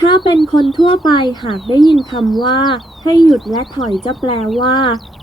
ถ้าเป็นคนทั่วไปหากได้ยินคำว่า ให้หยุดและถอยจะแปลว่า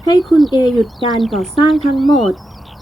ให้คุณเอหยุดการก่อสร้างทั้งหมด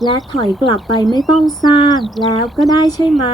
และถอยกลับไปไม่ต้องสร้างแล้วก็ได้ใช่ไหม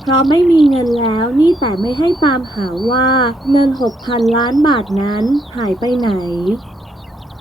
เพราะไม่มีเงินแล้วนี่แต่ไม่ให้ตามหาว่าเงิน 6,000 ล้านบาทนั้นหายไปไหน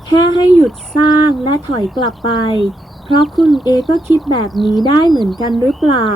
แค่ให้หยุดสร้างและถอยกลับไป เพราะคุณเอก็คิดแบบนี้ได้เหมือนกันหรือเปล่า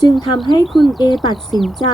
จึงทำให้คุณเอตัดสินใจ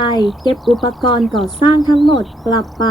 เก็บอุปกรณ์ก่อสร้างทั้งหมดกลับไป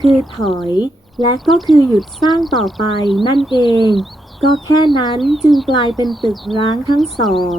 คือถอย และก็คือหยุดสร้างต่อไปนั่นเอง ก็แค่นั้นจึงกลายเป็นตึกร้างทั้งสอง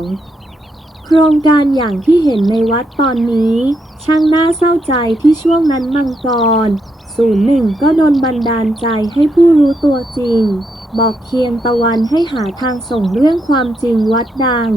โครงการอย่างที่เห็นในวัดตอนนี้ ช่างน่าเศร้าใจที่ช่วงนั้นมังกรศูนย์หนึ่งก็โดนบันดาลใจให้ผู้รู้ตัวจริง บอกเคียงตะวันให้หาทางส่งเรื่องความจริงวัดดัง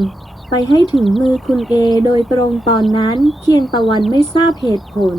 ไปให้ถึงมือคุณเอโดยตรงตอนนั้นเคียงตะวันไม่ทราบเหตุผล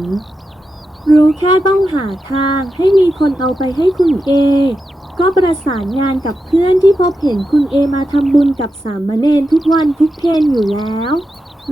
รู้แค่ต้องหาทางให้มีคนเอาไปให้คุณเอ ก็ประสานงานกับเพื่อนที่พบเห็นคุณเอมาทำบุญกับสามเณรทุกวันทุกเพนอยู่แล้ว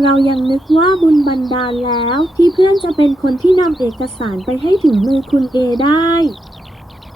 เรายังนึกว่าบุญบันดาลแล้วที่เพื่อนจะเป็นคนที่นำเอกสารไปให้ถึงมือคุณเอได้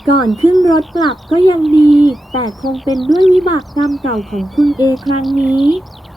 ก่อนขึ้นรถกลับก็ยังดี แต่คงเป็นด้วยวิบากกรรมเก่าของคุณเอครั้งนี้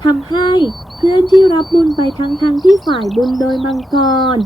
ทำให้เพื่อนที่รับบุญไปทั้งทั้งๆที่ฝ่ายบุญโดยมังกร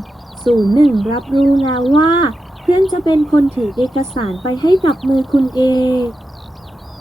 ศูนย์หนึ่งรับรู้แล้วว่า เพื่อนจะเป็นคนถือเอกสารไปให้กับมือคุณเอ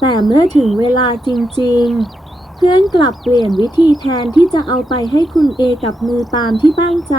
แต่เมื่อถึงเวลาจริงๆ เพื่อนกลับเปลี่ยนวิธีแทนที่จะเอาไปให้คุณเอกับมือตามที่ตั้งใจ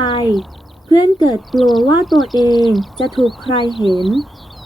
เพื่อนเกิดกลัวว่าตัวเองจะถูกใครเห็น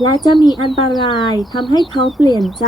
และจะมีอันตรายทำให้เขาเปลี่ยนใจ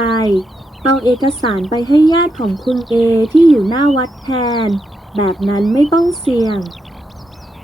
เอาเอกสารไปให้ญาติของคุณเอที่อยู่หน้าวัดแทน แบบนั้นไม่ต้องเสี่ยง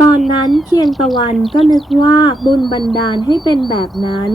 ตอนนั้นเคียงตะวันก็นึกว่าบุญบันดาลให้เป็นแบบนั้น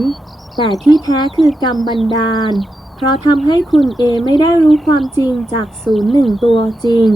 แต่ที่แท้คือกรรมบันดาล เพราะทำให้คุณเอไม่ได้รู้ความจริงจากศูนย์หนึ่งตัวจริง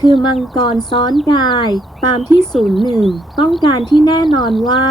คือมังกรซ้อนกาย ตามที่ศูนย์หนึ่งต้องการที่แน่นอนว่า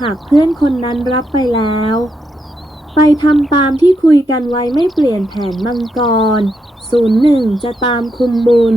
หากเพื่อนคนนั้นรับไปแล้ว ไปทำตามที่คุยกันไว้ไม่เปลี่ยนแผนมังกรศูนย์หนึ่งจะตามคุมบุญ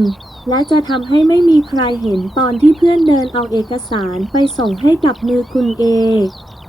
และจะทำให้ไม่มีใครเห็นตอนที่เพื่อนเดินเอาเอกสารไปส่งให้กับมือคุณเอ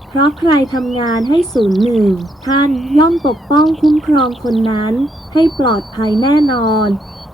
เพราะใครทำงานให้ศูนย์หนึ่งท่านย่อมปกป้องคุ้มครองคนนั้นให้ปลอดภัยแน่นอน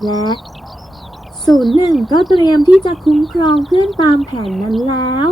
และศูนย์หนึ่งก็เตรียมที่จะคุ้มครองเพื่อนตามแผนนั้นแล้ว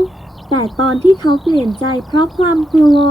แต่ตอนที่เขาเปลี่ยนใจเพราะความกลัว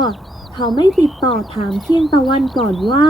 เขาไม่ติดต่อถามเที่ยงตะวันก่อนว่า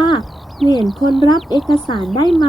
เปลี่ยนคนรับเอกสารได้ไหม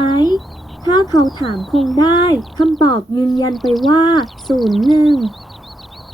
ถ้าเขาถามคงได้คำตอบยืนยันไปว่าศูนย์หนึ่ง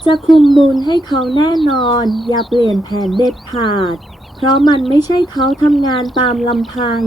จะคุมบุญให้เขาแน่นอน อย่าเปลี่ยนแผนเด็ดขาด เพราะมันไม่ใช่เขาทำงานตามลำพัง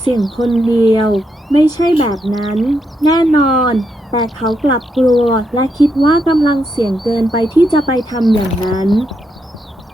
เสี่ยงคนเดียว ไม่ใช่แบบนั้น แน่นอน แต่เขากลับกลัวและคิดว่ากำลังเสี่ยงเกินไปที่จะไปทำอย่างนั้น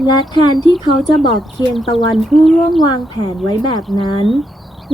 และแทนที่เขาจะบอกเคียงตะวันผู้ร่วมวางแผนไว้แบบนั้น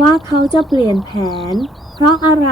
ว่าเขาจะเปลี่ยนแผน เพราะอะไร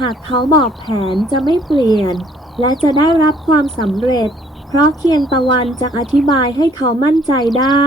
หากเขาบอกแผนจะไม่เปลี่ยน และจะได้รับความสำเร็จ เพราะเคียงตะวันจะอธิบายให้เขามั่นใจได้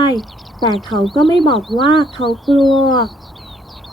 แต่เขาก็ไม่บอกว่าเขากลัว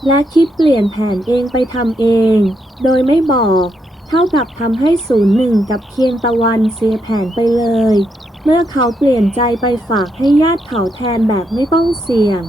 และคิดเปลี่ยนแผนเองไปทำเอง โดยไม่บอก เท่ากับทำให้ศูนย์หนึ่งกับเคียงตะวันเสียแผนไปเลย เมื่อเขาเปลี่ยนใจไปฝากให้ญาติเขาแทนแบบไม่ต้องเสี่ยง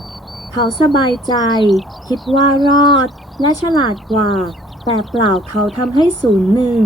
เขาสบายใจ คิดว่ารอด และฉลาดกว่า แต่เปล่าเขาทำให้ศูนย์หนึ่ง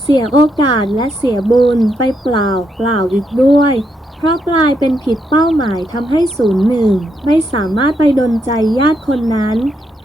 เสียโอกาสและเสียบุญไปเปล่าเปล่าอีกด้วย เพราะกลายเป็นผิดเป้าหมายทำให้ศูนย์หนึ่งไม่สามารถไปดนใจญาติคนนั้น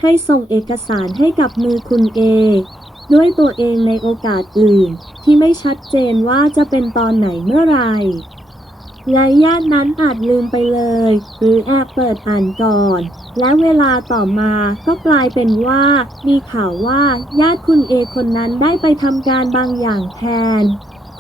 ให้ส่งเอกสารให้กับมือคุณเอ ด้วยตัวเองในโอกาสอื่น ที่ไม่ชัดเจนว่าจะเป็นตอนไหนเมื่อไหร่และญาตินั้นอาจลืมไปเลย หรือแอบเปิดอ่านก่อน และเวลาต่อมาก็กลายเป็นว่า มีข่าวว่าญาติคุณเอคนนั้นได้ไปทำการบางอย่างแทน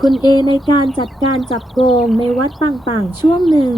คุณเอในการจัดการจับโกงในวัดต่างๆ ช่วงหนึ่ง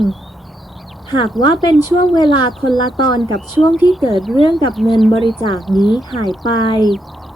หากว่าเป็นช่วงเวลาคนละตอนกับช่วงที่เกิดเรื่องกับเงินบริจาคนี้หายไป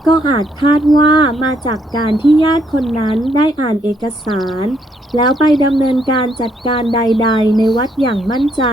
ก็อาจคาดว่ามาจากการที่ญาติคนนั้นได้อ่านเอกสาร แล้วไปดำเนินการจัดการใด ๆ ในวัดอย่างมั่นใจ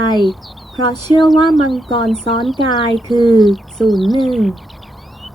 เพราะเชื่อว่ามังกรซ้อนกายคือศูนย์หนึ่ง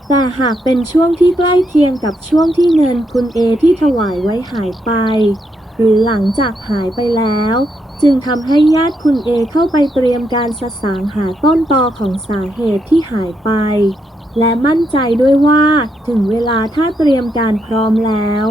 แต่หากเป็นช่วงที่ใกล้เคียงกับช่วงที่เงินคุณเอที่ถวายไว้หายไป หรือหลังจากหายไปแล้ว จึงทำให้ญาติคุณเอเข้าไปเตรียมการสสางหาต้นตอของสาเหตุที่หายไป และมั่นใจด้วยว่าถึงเวลาถ้าเตรียมการพร้อมแล้ว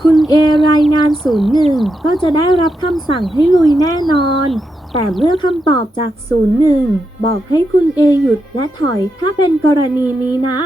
คุณเอรายงานศูนย์หนึ่งก็จะได้รับคำสั่งให้ลุยแน่นอน แต่เมื่อคำตอบจากศูนย์หนึ่งบอกให้คุณเอหยุดและถอยถ้าเป็นกรณีนี้นะ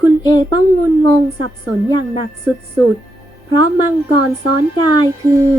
คุณเอต้องงุนงงสับสนอย่างหนักสุดๆ เพราะมังกรซ้อนกายคือ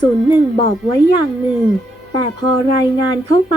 ศูนย์หนึ่งบอกไว้อย่างหนึ่ง แต่พอรายงานเข้าไป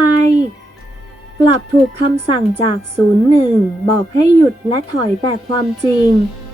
กลับถูกคำสั่งจากศูนย์หนึ่งบอกให้หยุดและถอยแต่ความจริง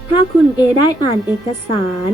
ถ้าคุณเอได้อ่านเอกสาร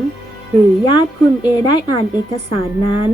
หรือญาติคุณเอได้อ่านเอกสารนั้น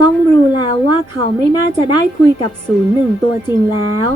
ต้องรู้แล้วว่าเขาไม่น่าจะได้คุยกับศูนย์หนึ่งตัวจริงแล้ว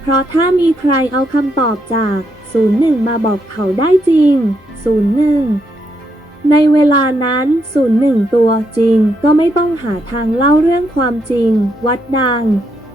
เพราะถ้ามีใครเอาคำตอบจากศูนย์หนึ่งมาบอกเขาได้จริงศูนย์หนึ่งในเวลานั้นศูนย์หนึ่งตัวจริงก็ไม่ต้องหาทางเล่าเรื่องความจริง วัดดัง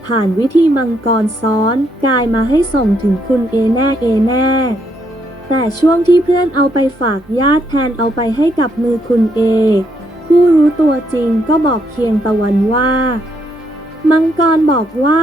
ผ่านวิธีมังกรซ้อนกายมาให้ส่งถึงคุณเอแน่เอแน่ แต่ช่วงที่เพื่อนเอาไปฝากญาติแทนเอาไปให้กับมือคุณเอ ผู้รู้ตัวจริงก็บอกเคียงตะวันว่า มังกรบอกว่า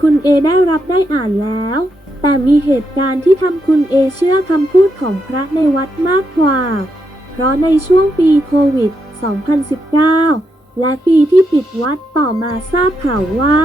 คุณเอได้รับได้อ่านแล้ว แต่มีเหตุการณ์ที่ทำคุณเอเชื่อคำพูดของพระในวัดมากกว่า เพราะในช่วงปีโควิด 2019 และปีที่ปิดวัดต่อมาทราบข่าวว่า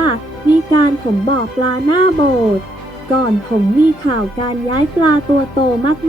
มีการถมบ่อปลาหน้าโบสถ์ก่อนผมมีข่าวการย้ายปลาตัวโต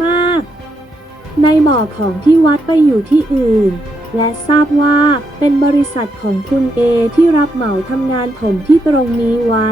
มากๆ ในบ่อของที่วัดไปอยู่ที่อื่น และทราบว่าเป็นบริษัทของคุณเอที่รับเหมาทำงานถมที่ตรงนี้ไว้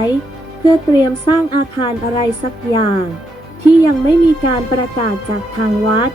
เพื่อเตรียมสร้างอาคารอะไรสักอย่าง ที่ยังไม่มีการประกาศจากทางวัด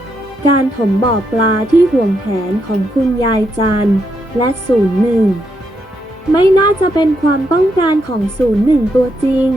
การถมบ่อปลาที่ห่วงแหนของคุณยายจันทร์ และศูนย์หนึ่งไม่น่าจะเป็นความต้องการของศูนย์หนึ่งตัวจริง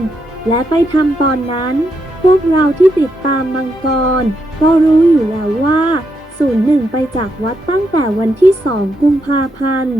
และไปทำตอนนั้น พวกเราที่ติดตามมังกร ก็รู้อยู่แล้วว่าศูนย์หนึ่งไปจากวัดตั้งแต่วันที่ 2 กุมภาพันธ์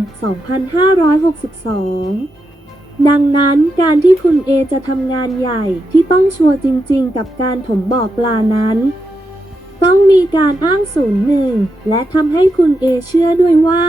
2562ดังนั้นการที่คุณเอจะทำงานใหญ่ที่ต้องชัวร์จริงๆ กับการถมบ่อปลานั้น ต้องมีการอ้างศูนย์หนึ่งและทำให้คุณเอเชื่อด้วยว่า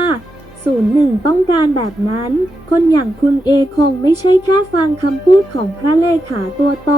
ศูนย์หนึ่งต้องการแบบนั้น คนอย่างคุณเอคงไม่ใช่แค่ฟังคำพูดของพระเลขาตัวโต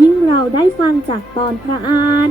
ยิ่งเราได้ฟังจากตอนพระอาน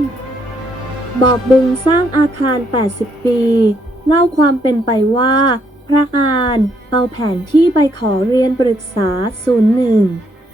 บอกบุงสร้างอาคาร 80 ปี เล่าความเป็นไปว่า พระอาน เอาแผนที่ไปขอเรียนปรึกษาศูนย์หนึ่ง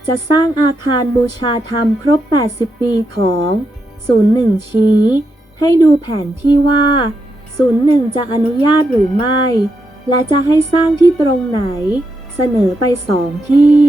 จะสร้างอาคารบูชาธรรมครบ 80 ปีของศูนย์หนึ่งชี้ ให้ดูแผนที่ว่าศูนย์หนึ่งจะอนุญาตหรือไม่ และจะให้สร้างที่ตรงไหน เสนอไปสองที่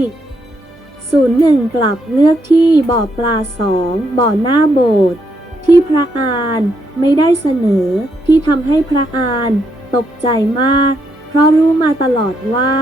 ศูนย์หนึ่งกลับเลือกที่บ่อปลาสองบ่อหน้าโบสถ์ที่พระอานไม่ได้เสนอที่ทำให้พระอานตกใจมาก เพราะรู้มาตลอดว่า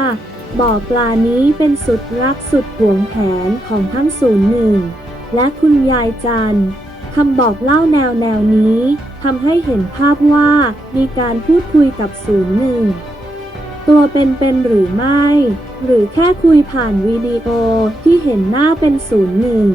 บ่อปลานี้เป็นสุดรักสุดหวงแหนของทั้งศูนย์หนึ่งและคุณยายจันทร์คำบอกเล่าแนวแนวนี้ทำให้เห็นภาพว่ามีการพูดคุยกับศูนย์หนึ่ง ตัวเป็นๆหรือไม่ หรือแค่คุยผ่านวิดีโอที่เห็นหน้าเป็นศูนย์หนึ่ง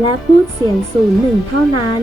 และพูดเสียงศูนย์หนึ่งเท่านั้น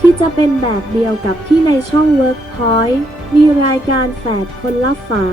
ที่จะเป็นแบบเดียวกับที่ในช่อง Workpoint มีรายการแฝดคนละฝา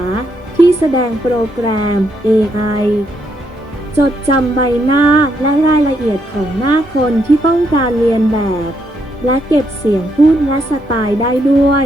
ที่แสดงโปรแกรม AI จดจำใบหน้าและรายละเอียดของหน้าคนที่ต้องการเรียนแบบ และเก็บเสียงพูดและสไตล์ได้ด้วย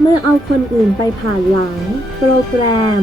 เมื่อเอาคนอื่นไปผ่านหลัง โปรแกรม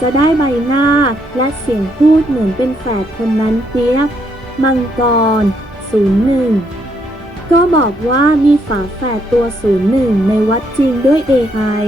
จะได้ใบหน้าและเสียงพูดเหมือนเป็นแฝดคนนั้นเปียกมังกร 01 ก็บอกว่ามีฝาแฝดตัว 01 ในวัดจริงด้วย AI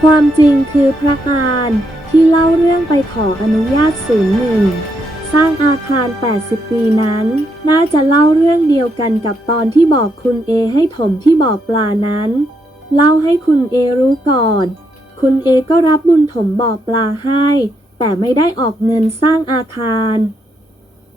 ความจริงคือพระอานที่เล่าเรื่องไปขออนุญาต 01 สร้างอาคาร 80 ปีนั้น น่าจะเล่าเรื่องเดียวกันกับตอนที่บอกคุณเอให้ถมที่บ่อปลานั้น เล่าให้คุณเอรู้ก่อน คุณเอก็รับบุญถมบ่อปลาให้ แต่ไม่ได้ออกเงินสร้างอาคาร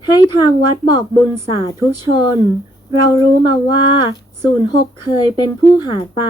ให้ทางวัดบอกบุญสาธุชน เรารู้มาว่า 06 เคยเป็นผู้หาไต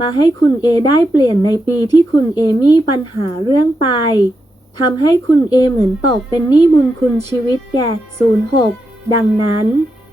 มาให้คุณเอได้เปลี่ยนในปีที่คุณเอมีปัญหาเรื่องไต ทำให้คุณเอเหมือนตกเป็นหนี้บุญคุณชีวิตแก่ 06 ดังนั้น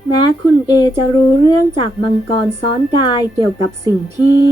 แม้คุณเอจะรู้เรื่องจากมังกรซ้อนกายเกี่ยวกับสิ่งที่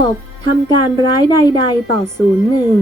06 ทำการร้ายใด ๆ ต่อศูนย์หนึ่ง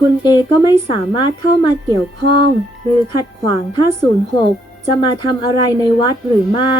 คุณเอก็ไม่สามารถเข้ามาเกี่ยวข้อง หรือขัดขวางถ้าศูนย์หกจะมาทำอะไรในวัดหรือไม่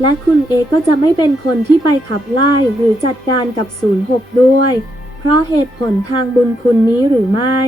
และคุณเอก็จะไม่เป็นคนที่ไปขับไล่หรือจัดการกับศูนย์หกด้วย ราะเหตุผลทางบุญคุณนี้หรือไม่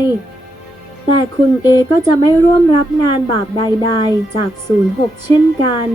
แต่คุณเอก็จะไม่ร่วมรับงานบาปใดๆ จากศูนย์หกเช่นกัน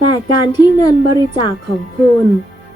แต่การที่เงินบริจาคของคุณ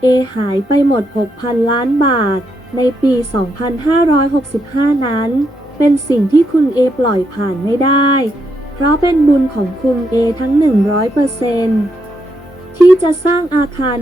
เอหายไปหมด 6,000 ล้านบาท ในปี 2565 นั้น เป็นสิ่งที่คุณเอปล่อยผ่านไม่ได้ เพราะเป็นบุญของคุณเอทั้ง 100%ที่จะสร้างอาคาร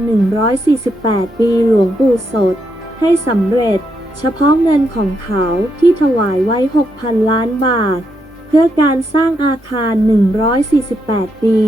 148 ปีหลวงปู่สด ให้สำเร็จ เฉพาะเงินของเขาที่ถวายไว้ 6,000 ล้านบาท เพื่อการสร้างอาคาร 148 ปี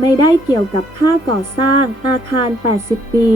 ไม่ได้เกี่ยวกับค่าก่อสร้างอาคาร 80 ปี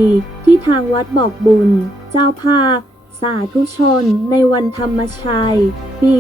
ที่ทางวัดบอกบุญ เจ้าภาพสาธุชนในวันธรรมชัย ปี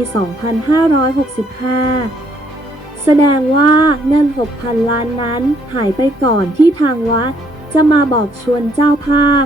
2565 แสดงว่าเงิน 6,000 ล้านนั้นหายไปก่อนที่ทางวัด จะมาบอกชวนเจ้าภาพ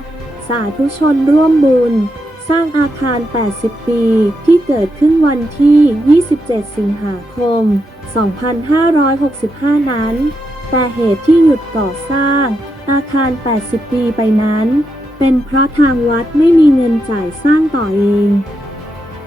สาธุชนร่วมบุญ สร้างอาคาร 80 ปี ที่เกิดขึ้นวันที่ 27 สิงหาคม 2565 นั้น แต่เหตุที่หยุดก่อสร้าง อาคาร 80 ปีไปนั้น เป็นเพราะทางวัดไม่มีเงินจ่ายสร้างต่อเอง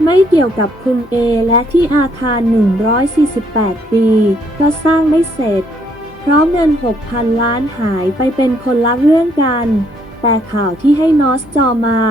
ไม่เกี่ยวกับคุณเอและที่อาคาร 148 ปี ก็สร้างไม่เสร็จ เพราะเงิน 6,000 ล้านหายไปเป็นคนละเรื่องกัน แต่ข่าวที่ให้นอสจอมา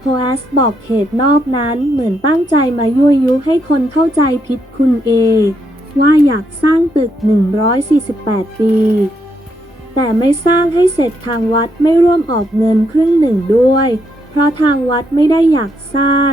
โพแอสบอกเหตุนอกนั้นเหมือนตั้งใจมายั่วยุให้คนเข้าใจผิดคุณเอ ว่าอยากสร้างตึก 148 ปี แต่ไม่สร้างให้เสร็จทางวัดไม่ร่วมออกเงินครึ่งหนึ่งด้วย เพราะทางวัดไม่ได้อยากสร้าง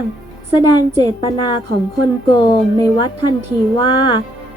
แสดงเจตนาของคนโกงในวัดทันทีว่า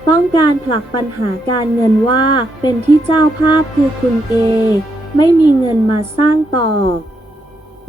ต้องการผลักปัญหาการเงินว่าเป็นที่เจ้าภาพคือคุณเอ ไม่มีเงินมาสร้างต่อ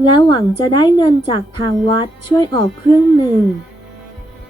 และหวังจะได้เงินจากทางวัดช่วยออกครึ่งหนึ่ง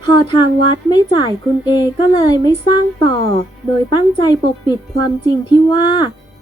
พอทางวัดไม่จ่ายคุณเอก็เลยไม่สร้างต่อ โดยตั้งใจปกปิดความจริงที่ว่า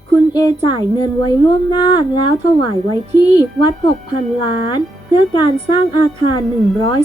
คุณเอจ่ายเงินไว้ล่วงหน้าแล้วถวายไว้ที่วัด 6,000 ล้าน เพื่อการสร้างอาคาร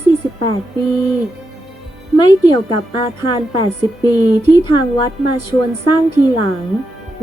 148 ปีไม่เกี่ยวกับอาคาร 80 ปีที่ทางวัดมาชวนสร้างทีหลัง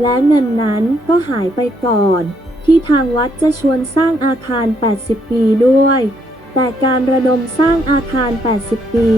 และเงินนั้นก็หายไปก่อน ที่ทางวัดจะชวนสร้างอาคาร 80 ปีด้วย แต่การระดมสร้างอาคาร 80 ปี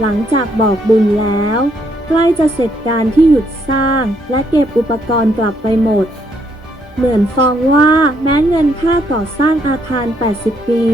หลังจากบอกบุญแล้ว ใกล้จะเสร็จการที่หยุดสร้างและเก็บอุปกรณ์กลับไปหมด เหมือนฟองว่าแม้เงินค่าก่อสร้างอาคาร 80 ปี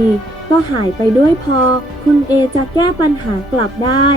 ก็หายไปด้วยพอ คุณเอจะแก้ปัญหากลับได้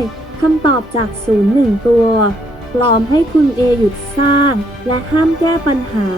คำตอบจากศูนย์หนึ่งตัว ปลอมให้คุณเอหยุดสร้าง และห้ามแก้ปัญหา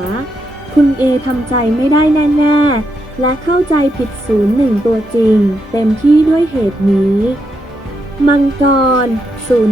คุณเอทำใจไม่ได้แน่ๆ และเข้าใจผิดศูนย์หนึ่งตัวจริง เต็มที่ด้วยเหตุนี้ มังกร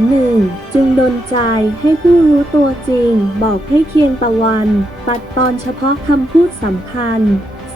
01จึงดนใจให้ผู้รู้ตัวจริง บอกให้เคียงตะวัน ตัดตอนเฉพาะคำพูดสำคัญ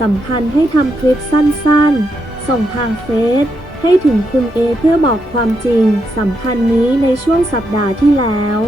สำคัญให้ทำคลิปสั้นๆ ส่งทางเฟซให้ถึงคุณเอเพื่อบอกความจริงสำคัญนี้ในช่วงสัปดาห์ที่แล้ว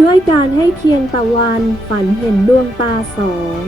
ด้วยการให้เคียงตะวันฝันเห็นดวงตาสอง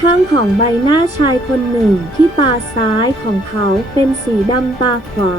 ข้างของใบหน้าชายคนหนึ่งที่ตาซ้ายของเขาเป็นสีดำตาขวา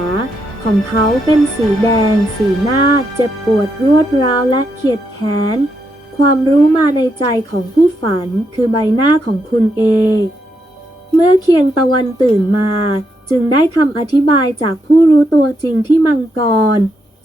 ของเขาเป็นสีแดง สีหน้าเจ็บปวดรวดร้าวและเขียดแค้น ความรู้มาในใจของผู้ฝันคือใบหน้าของคุณเอเมื่อเคียงตะวันตื่นมา จึงได้คำอธิบายจากผู้รู้ตัวจริงที่มังกร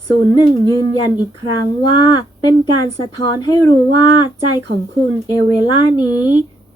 ศูนย์หนึ่งยืนยันอีกครั้งว่า เป็นการสะท้อนให้รู้ว่าใจของคุณเอเวล่านี้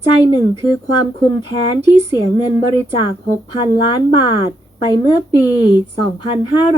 ใจหนึ่งคือความคุมแค้นที่เสียเงินบริจาค 6,000 ล้านบาท ไปเมื่อปี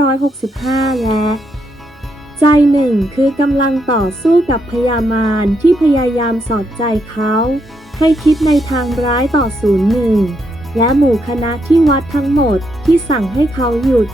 2565 และใจหนึ่งคือกำลังต่อสู้กับพยามารที่พยายามสอดใจเขาให้คิดในทางร้ายต่อศูนย์หนึ่งและหมู่คณะที่วัดทั้งหมดที่สั่งให้เขาหยุด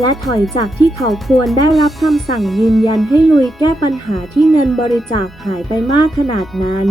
และถอยจากที่เขาควรได้รับคำสั่งยืนยันให้ลุยแก้ปัญหาที่เงินบริจาคหายไปมากขนาดนั้น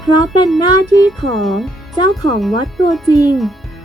เพราะเป็นหน้าที่ของเจ้าของวัดตัวจริง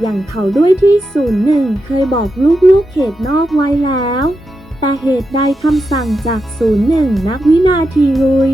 อย่างเขาด้วยที่ศูนย์หนึ่งเคยบอกลูกๆเขตนอกไว้แล้ว แต่เหตุใดคำสั่งจากศูนย์หนึ่งนักวินาทีลุย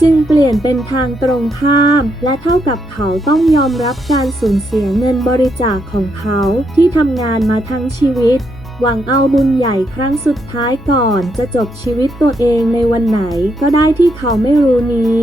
จึงเปลี่ยนเป็นทางตรงข้าม และเท่ากับเขาต้องยอมรับการสูญเสียเงินบริจาคของเขาที่ทำงานมาทั้งชีวิต หวังเอาบุญใหญ่ครั้งสุดท้ายก่อนจะจบชีวิตตัวเองในวันไหนก็ได้ที่เขาไม่รู้นี้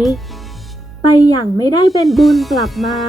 ไปอย่างไม่ได้เป็นบุญกลับมา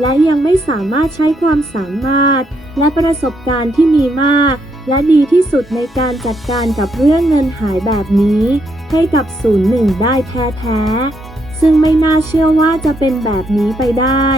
และยังไม่สามารถใช้ความสามารถ และประสบการณ์ที่มีมาก และดีที่สุดในการจัดการกับเรื่องเงินหายแบบนี้ ให้กับศูนย์หนึ่งได้แท้ๆ ซึ่งไม่น่าเชื่อว่าจะเป็นแบบนี้ไปได้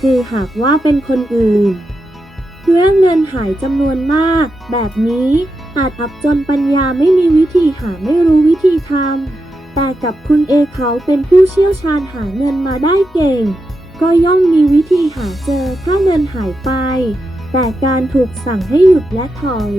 คือหากว่าเป็นคนอื่น เรื่องเงินหายจำนวนมาก แบบนี้อาจอับจนปัญญาไม่มีวิธีหาไม่รู้วิธีทำ แต่กับคุณเอเขาเป็นผู้เชี่ยวชาญหาเงินมาได้เก่ง ก็ย่อมมีวิธีหาเจอถ้าเงินหายไป แต่การถูกสั่งให้หยุดและถอย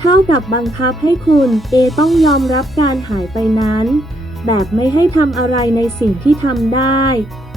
เท่ากับบังคับให้คุณเอต้องยอมรับการหายไปนั้น แบบไม่ให้ทำอะไรในสิ่งที่ทำได้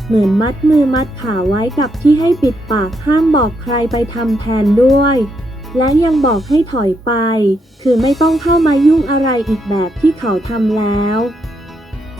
เหมือนมัดมือมัดขาไว้กับที่ให้ปิดปากห้ามบอกใครไปทำแทนด้วยและยังบอกให้ถอยไป คือไม่ต้องเข้ามายุ่งอะไรอีกแบบที่เขาทำแล้ว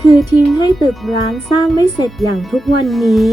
คือทิ้งให้ตึกร้างสร้างไม่เสร็จอย่างทุกวันนี้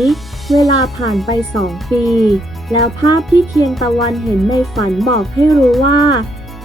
เวลาผ่านไปสองปี แล้วภาพที่เคียงตะวันเห็นในฝันบอกให้รู้ว่า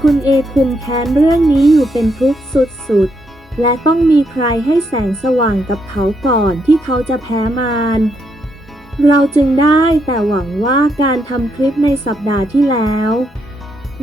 คุณเอคุมแค้นเรื่องนี้อยู่เป็นทุกข์สุดๆ และต้องมีใครให้แสงสว่างกับเขาก่อนที่เขาจะแพ้มารเราจึงได้แต่หวังว่าการทำคลิปในสัปดาห์ที่แล้ว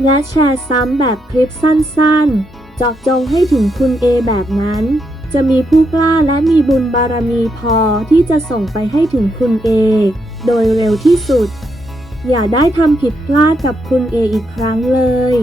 และแชร์ซ้ำแบบคลิปสั้นๆจาะจงให้ถึงคุณเอแบบนั้น จะมีผู้กล้าและมีบุญบารมีพอที่จะส่งไปให้ถึงคุณเอ โดยเร็วที่สุด อย่าได้ทำผิดพลาดกับคุณเออีกครั้งเลย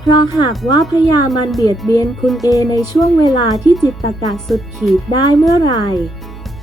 เพราะหากว่าพยามันเบียดเบียนคุณเอในช่วงเวลาที่จิตตกะสุดขีดได้เมื่อไหร่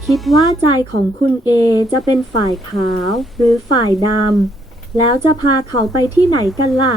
คิดว่าใจของคุณเอจะเป็นฝ่ายขาว หรือฝ่ายดำ แล้วจะพาเขาไปที่ไหนกันล่ะ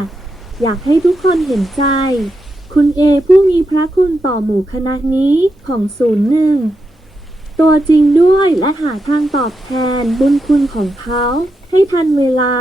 อยากให้ทุกคนเห็นใจ คุณเอผู้มีพระคุณต่อหมู่คณะนี้ของศูนย์หนึ่งตัวจริงด้วยและหาทางตอบแทนบุญคุณของเขา ให้ทันเวลา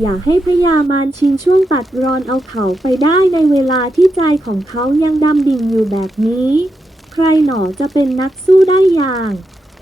อย่าให้พยามารชิงช่วงตัดรอนเอาเขาไปได้ในเวลาที่ใจของเขายังดำดิ่งอยู่แบบนี้ ใครหนอจะเป็นนักสู้ได้อย่าง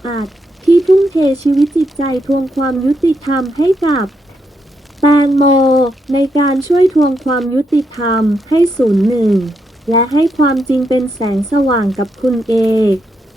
อาจที่ทุ่มเทชีวิตจิตใจทวงความยุติธรรมให้กับแตงโม ในการช่วยทวงความยุติธรรมให้ศูนย์หนึ่งและให้ความจริงเป็นแสงสว่างกับคุณเอก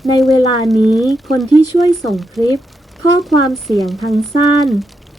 ในเวลานี้คนที่ช่วยส่งคลิป ข้อความเสียงทั้งสั้น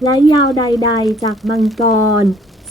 และยาวใดๆ จากมังกร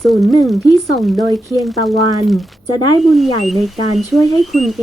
ศูนย์หนึ่งที่ส่งโดยเคียงตะวัน จะได้บุญใหญ่ในการช่วยให้คุณเอ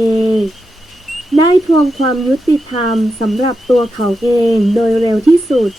ได้ทวงความยุติธรรมสำหรับตัวเขาเองโดยเร็วที่สุด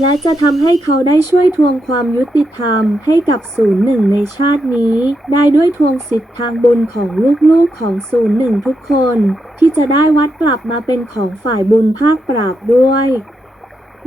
และจะทำให้เขาได้ช่วยทวงความยุติธรรมให้กับศูนย์หนึ่งในชาตินี้ ได้ด้วยทวงสิทธิ์ทางบุญของลูกๆของศูนย์หนึ่งทุกคน ที่จะได้วัดกลับมาเป็นของฝ่ายบุญภาคปราบด้วย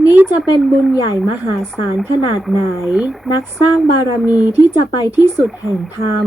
นี่จะเป็นบุญใหญ่มหาศาลขนาดไหน นักสร้างบารมีที่จะไปที่สุดแห่งธรรม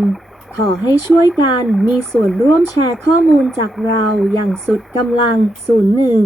ขอให้ช่วยกันมีส่วนร่วมแชร์ข้อมูลจากเราอย่างสุดกำลังศูนย์หนึ่ง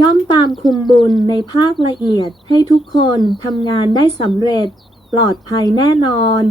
ย่อมตามคุมบุญในภาคละเอียดให้ทุกคนทำงานได้สำเร็จ ปลอดภัยแน่นอน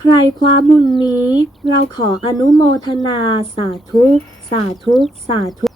ใครคว้าบุญนี้ เราขออนุโมทนาสาธุ สาธุ สาธุ